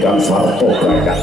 kan vat opdraga.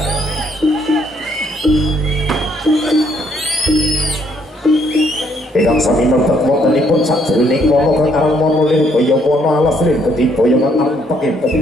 Ikan sami mentek wonten ipun sajroning kono kang arang monolir kaya wana alas lir kedhi boyo kang arang pekepet.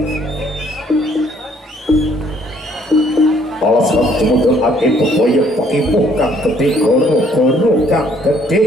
Alas kang tumutul ati boyo pekepu kang gedhe gono-gono kang gedhe.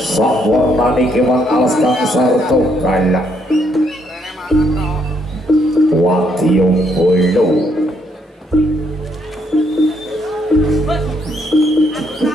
Sak warnane kewan alas kang sarta galak. Guardião Rolou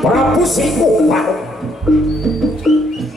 Papo sem culpa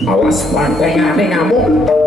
Awas asfalto em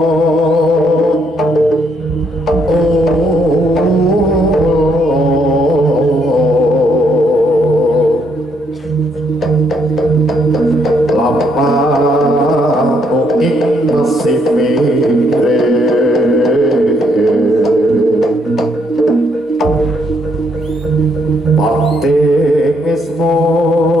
mismo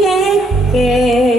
nhé kề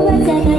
我在。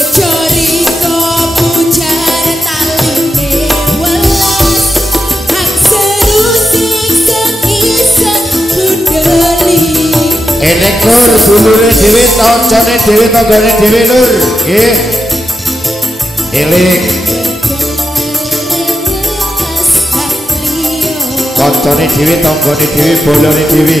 dhewe dewi bolo bolone dewi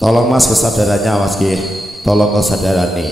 Tolong Mas kesadarannya Mas Ki. Tolong kesadarane.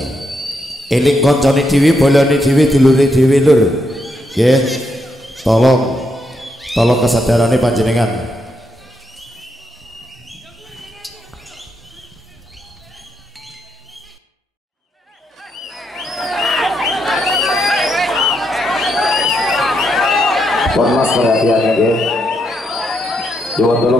Eling konconi, TV, bolone Dewi Dulu dhewe lur. tolong, Tolong tolong kesadarane panjenengan.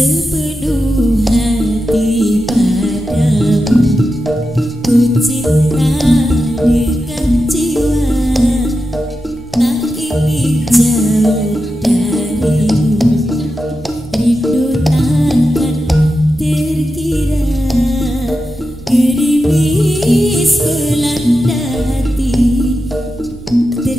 Super